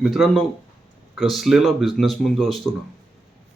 मित्रांनो कसलेला बिझनेसमन जो असतो ना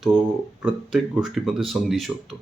तो प्रत्येक गोष्टीमध्ये संधी शोधतो.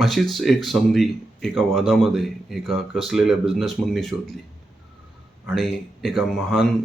अशीच एक संधी एका वादामध्ये एका कसलेल्या बिझनेसमननी शोधली. आणि एका महान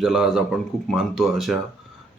ज्याला आज आपण खूप मानतो अशा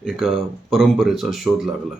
एका परंपरेचा शोध लागला.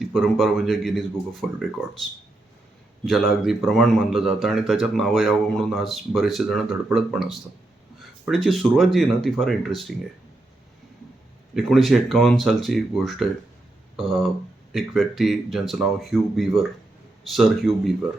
ती परंपरा म्हणजे Guinness book of world records ज्याला अगदी प्रमाण मानलं जातं आणि त्याच्यात नावं यावं म्हणून आज बरेचसे जण धडपडत पण असतात. पण याची सुरुवात जी आहे ना ती फार इंटरेस्टिंग आहे. एकोणीसशे एक्कावन्न सालची गोष्ट आहे. एक व्यक्ती ज्यांचं नाव Hugh Beaver sir Hugh Beaver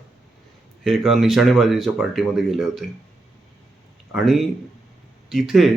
हे एका निशाणेबाजीच्या पार्टीमध्ये गेले होते. आणि तिथे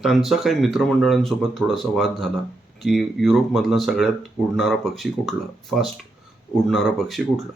त्यांचा काही मित्रमंडळांसोबत थोडासा वाद झाला की युरोपमधला सगळ्यात उडणारा पक्षी कुठला? फास्ट उडणारा पक्षी कुठला?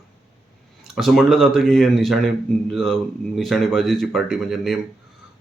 असं म्हणलं जातं की हे निशाणे निशाणेबाजीची पार्टी म्हणजे नेम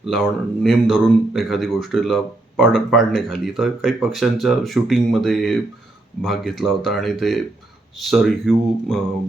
लावण नेम धरून एखादी गोष्टीला पाड पाडण्याखाली तर काही पक्ष्यांच्या शूटिंगमध्ये भाग घेतला होता आणि ते सर ह्यू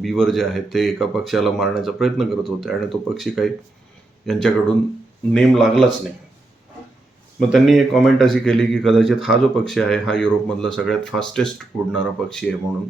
बीवर जे आहेत ते एका पक्षाला मारण्याचा प्रयत्न करत होते आणि तो पक्षी काही यांच्याकडून नेम लागलाच नाही. मग त्यांनी एक कॉमेंट अशी केली की कदाचित हा जो पक्षी आहे हा युरोपमधला सगळ्यात फास्टेस्ट उडणारा पक्षी आहे म्हणून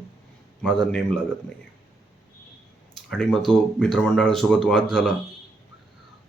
माझा नेम लागत नाही आहे आणि मग तो मित्रमंडळासोबत वाद झाला.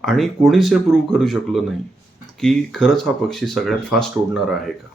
आणि कोणीच हे प्रूव्ह करू शकलं नाही की खरंच हा पक्षी सगळ्यात फास्ट उडणारा आहे का?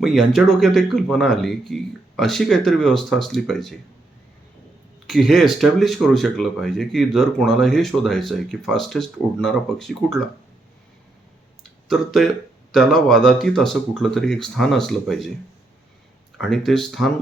मग यांच्या डोक्यात एक कल्पना आली की अशी काहीतरी व्यवस्था असली पाहिजे की हे एस्टॅब्लिश करू शकलं पाहिजे की जर कोणाला हे शोधायचं आहे की फास्टेस्ट उडणारा पक्षी कुठला तर ते त्याला वादातीत असं कुठलं तरी एक स्थान असलं पाहिजे. आणि ते स्थान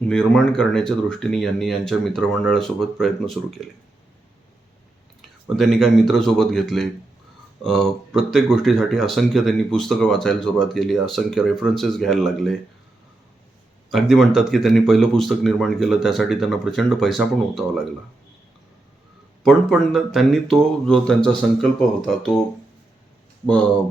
निर्माण करण्याच्या दृष्टीने यांनी यांच्या मित्रमंडळासोबत प्रयत्न सुरू केले. मग त्यांनी काही मित्र सोबत घेतले प्रत्येक गोष्टीसाठी असंख्य त्यांनी पुस्तकं वाचायला सुरुवात केली असंख्य रेफरन्सेस घ्यायला लागले. अगदी म्हणतात की त्यांनी पहिलं पुस्तक निर्माण केलं त्यासाठी त्यांना प्रचंड पैसा पण ओतावा लागला. पण पण त्यांनी तो जो त्यांचा संकल्प होता तो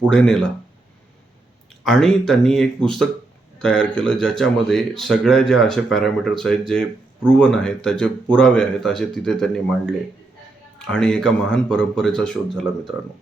पुढे नेला. आणि त्यांनी एक पुस्तक तयार केलं ज्याच्यामध्ये सगळ्या ज्या असे पॅरामीटर्स आहेत जे प्रूवन आहेत त्याचे पुरावे आहेत असे तिथे त्यांनी मांडले. आणि एका महान परंपरेचा शोध झाला मित्रांनो.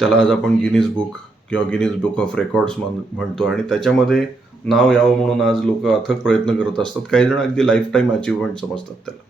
त्याला आज आपण गिनीज बुक किंवा गिनीज बुक ऑफ रेकॉर्ड्स म्हणतो आणि त्याच्यामध्ये नाव यावं म्हणून आज लोक अथक प्रयत्न करत असतात. काही जण अगदी लाईफ टाईम अचिव्हमेंट समजतात त्याला.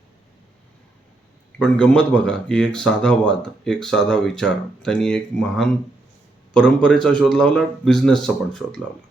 पण गंमत बघा की एक साधा वाद एक साधा विचार त्यांनी एक महान परंपरेचा शोध लावला बिझनेसचा पण शोध लावला.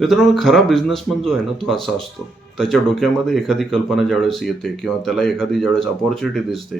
मित्रांनो खरा बिझनेसमन जो आहे ना तो असा असतो. त्याच्या डोक्यामध्ये एखादी कल्पना ज्यावेळेस येते किंवा त्याला एखादी ज्यावेळेस अपॉर्च्युनिटी दिसते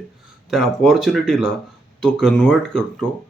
त्या अपॉर्च्युनिटीला तो कन्व्हर्ट करतो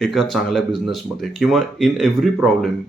एका चांगल्या बिझनेसमध्ये किंवा in every problem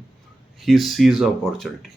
he sees opportunity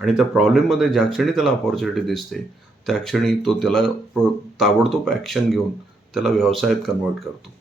आणि त्या प्रॉब्लेममध्ये ज्या क्षणी त्याला अपॉर्च्युनिटी दिसते त्या क्षणी तो त्याला प्रो- ताबडतोब ॲक्शन घेऊन त्याला व्यवसायात कन्वर्ट करतो.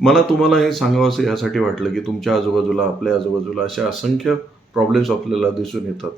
मला तुम्हाला हे सांगावं असं यासाठी वाटलं की तुमच्या आजूबाजूला आपल्या आजूबाजूला अशा असंख्य प्रॉब्लेम्स आपल्याला दिसून येतात.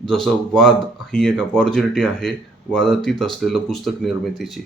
जसं वाद ही एक अपॉर्च्युनिटी आहे वादातीत असलेलं पुस्तक निर्मितीची.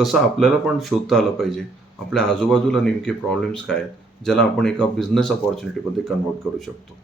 तसं आपल्याला पण शोधता आलं पाहिजे. आपल्या आजूबाजूला नेमके प्रॉब्लेम्स काय आहेत ज्याला आपण एका बिझनेस अपॉर्च्युनिटीमध्ये कन्वर्ट करू शकतो.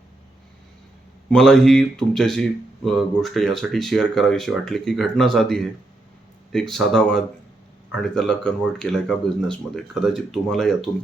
मला ही तुमच्याशी गोष्ट यासाठी शेअर करावीशी वाटली की घटना साधी आहे. एक साधा वाद आणि त्याला कन्वर्ट केलं आहे का बिझनेसमध्ये कदाचित तुम्हाला यातून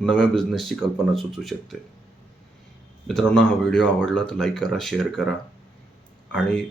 नव्या बिझनेसची कल्पना सुचू शकते. मित्रांनो हा व्हिडिओ आवडला तर लाईक करा शेअर करा. आणि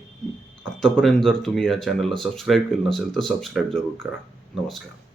आत्तापर्यंत जर तुम्ही या चॅनलला सबस्क्राईब केलं नसेल तर सबस्क्राईब जरूर करा. नमस्कार.